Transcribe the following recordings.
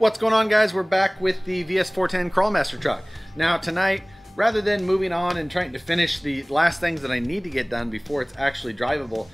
What's going on guys? We're back with the VS410 Crawlmaster truck. Now tonight, rather than moving on and trying to finish the last things that I need to get done before it's actually drivable,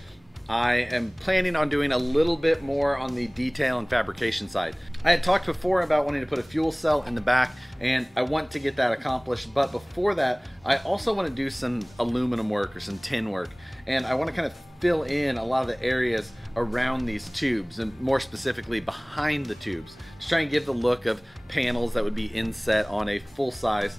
I am planning on doing a little bit more on the detail and fabrication side. I had talked before about wanting to put a fuel cell in the back and I want to get that accomplished but before that I also want to do some aluminum work or some tin work and I want to kind of fill in a lot of the areas around these tubes and more specifically behind the tubes to try and give the look of panels that would be inset on a full-size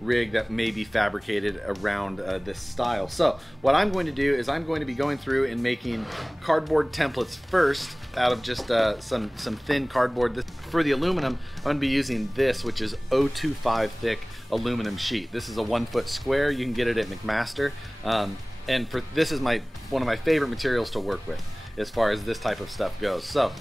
rig that may be fabricated around uh, this style. So what I'm going to do is I'm going to be going through and making cardboard templates first out of just uh, some, some thin cardboard. For the aluminum, I'm to be using this, which is 025 thick aluminum sheet. This is a one foot square. You can get it at McMaster. Um, and for this is my one of my favorite materials to work with as far as this type of stuff goes. So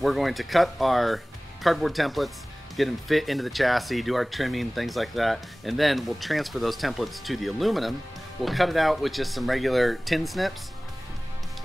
we're going to cut our cardboard templates, get them fit into the chassis, do our trimming, things like that, and then we'll transfer those templates to the aluminum. We'll cut it out with just some regular tin snips,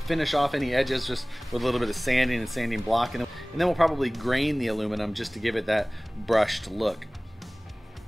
finish off any edges just with a little bit of sanding and sanding block, and then we'll probably grain the aluminum just to give it that brushed look.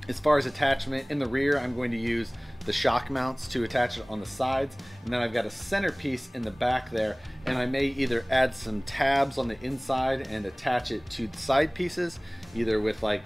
As far as attachment in the rear, I'm going to use the shock mounts to attach it on the sides and then I've got a centerpiece in the back there and I may either add some tabs on the inside and attach it to the side pieces either with like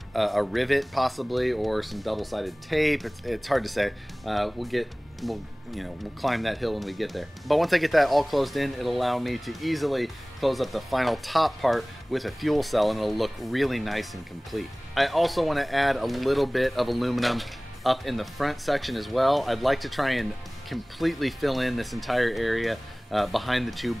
a, a rivet possibly or some double-sided tape. It's, it's hard to say. Uh, we'll get we'll you know we'll climb that hill when we get there but once I get that all closed in it'll allow me to easily close up the final top part with a fuel cell and it'll look really nice and complete I also want to add a little bit of aluminum up in the front section as well. I'd like to try and completely fill in this entire area uh, behind the tube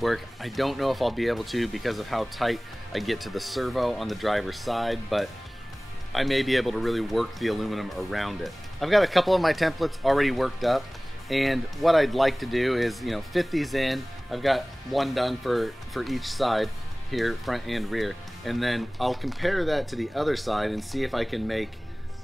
work. I don't know if I'll be able to because of how tight I get to the servo on the driver's side, but I may be able to really work the aluminum around it. I've got a couple of my templates already worked up and what I'd like to do is, you know, fit these in. I've got one done for, for each side here, front and rear. And then I'll compare that to the other side and see if I can make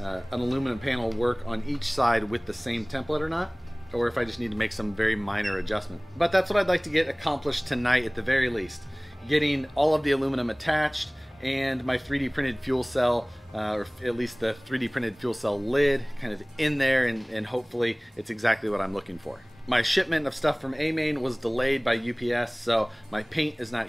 uh, an aluminum panel work on each side with the same template or not or if I just need to make some very minor adjustment. But that's what I'd like to get accomplished tonight at the very least. Getting all of the aluminum attached and my 3D printed fuel cell, uh, or at least the 3D printed fuel cell lid kind of in there and, and hopefully it's exactly what I'm looking for my shipment of stuff from AMain was delayed by UPS, so my paint is not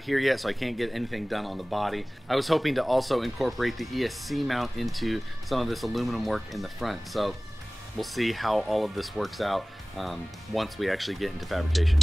here yet, so I can't get anything done on the body. I was hoping to also incorporate the ESC mount into some of this aluminum work in the front, so we'll see how all of this works out um, once we actually get into fabrication.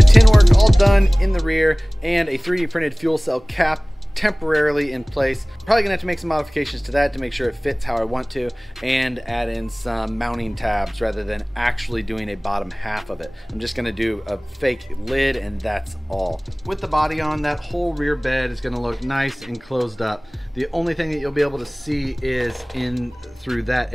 Tin work all done in the rear and a 3D printed fuel cell cap temporarily in place. Probably gonna have to make some modifications to that to make sure it fits how I want to and add in some mounting tabs rather than actually doing a bottom half of it. I'm just gonna do a fake lid and that's all. With the body on, that whole rear bed is gonna look nice and closed up. The only thing that you'll be able to see is in through that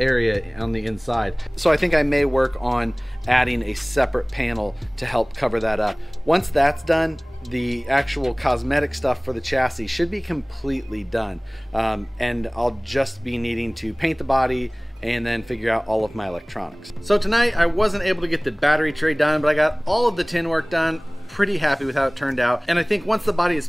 area on the inside. So I think I may work on adding a separate panel to help cover that up. Once that's done, the actual cosmetic stuff for the chassis should be completely done. Um, and I'll just be needing to paint the body and then figure out all of my electronics. So tonight I wasn't able to get the battery tray done, but I got all of the tin work done pretty happy with how it turned out. And I think once the body is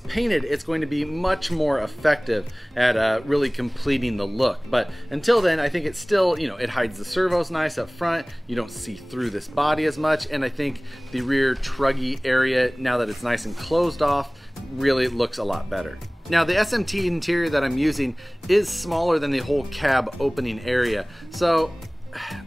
painted, it's going to be much more effective at uh, really completing the look. But until then, I think it's still, you know, it hides the servos nice up front. You don't see through this body as much. And I think the rear truggy area, now that it's nice and closed off, really looks a lot better. Now the SMT interior that I'm using is smaller than the whole cab opening area. So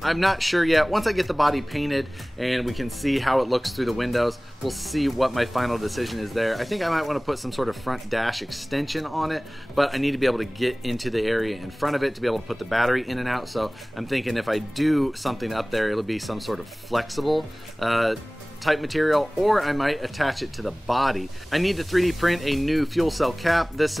I'm not sure yet. Once I get the body painted and we can see how it looks through the windows, we'll see what my final decision is there. I think I might want to put some sort of front dash extension on it, but I need to be able to get into the area in front of it to be able to put the battery in and out. So I'm thinking if I do something up there, it'll be some sort of flexible uh, type material or I might attach it to the body. I need to 3D print a new fuel cell cap. This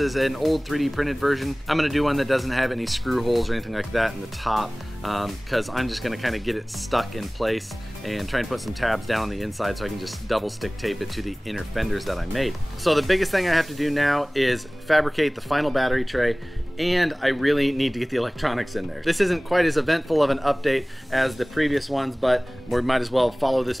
is an old 3D printed version. I'm gonna do one that doesn't have any screw holes or anything like that in the top because um, I'm just gonna kind of get it stuck in place and try and put some tabs down on the inside so I can just double stick tape it to the inner fenders that I made. So the biggest thing I have to do now is fabricate the final battery tray and I really need to get the electronics in there. This isn't quite as eventful of an update as the previous ones, but we might as well follow this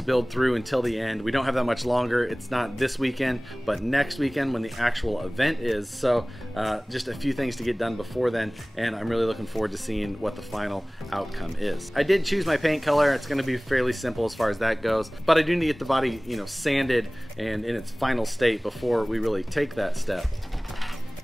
build through until the end. We don't have that much longer. It's not this weekend, but next weekend when the actual event is. So uh, just a few things to get done before then, and I'm really looking forward to seeing what the final outcome is. I did choose my paint color. It's gonna be fairly simple as far as that goes, but I do need to get the body, you know, sanded and in its final state before we really take that step.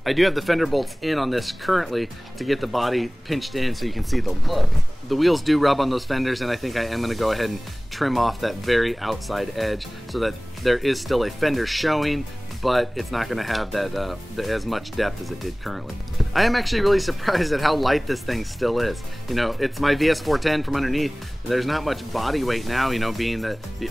I do have the fender bolts in on this currently to get the body pinched in so you can see the look. The wheels do rub on those fenders and I think I am gonna go ahead and trim off that very outside edge so that there is still a fender showing, but it's not gonna have that uh, as much depth as it did currently. I am actually really surprised at how light this thing still is. You know, it's my VS410 from underneath. There's not much body weight now, you know, being that the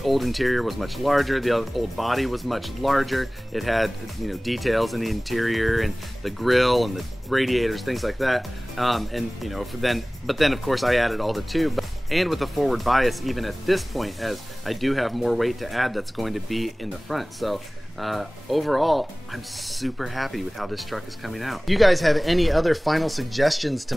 old interior was much larger, the old body was much larger. It had, you know, details in the interior and the grill and the radiators, things like that. Um, and, you know, then, but then of course I added all the tube and with a forward bias even at this point as I do have more weight to add that's going to be in the front. So uh, overall, I'm super happy with how this truck is coming out. If you guys have any other final suggestions to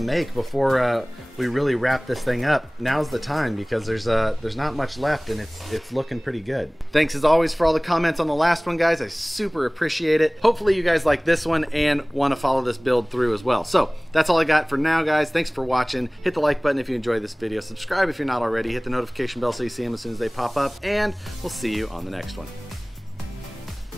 make before uh, we really wrap this thing up, now's the time because there's uh, there's not much left and it's it's looking pretty good. Thanks as always for all the comments on the last one, guys. I super appreciate it. Hopefully you guys like this one and want to follow this build through as well. So that's all I got for now, guys. Thanks for watching. Hit the like button if you enjoyed this video. Subscribe if you're not already. Hit the notification bell so you see them as soon as they pop up. And we'll see you on the next one.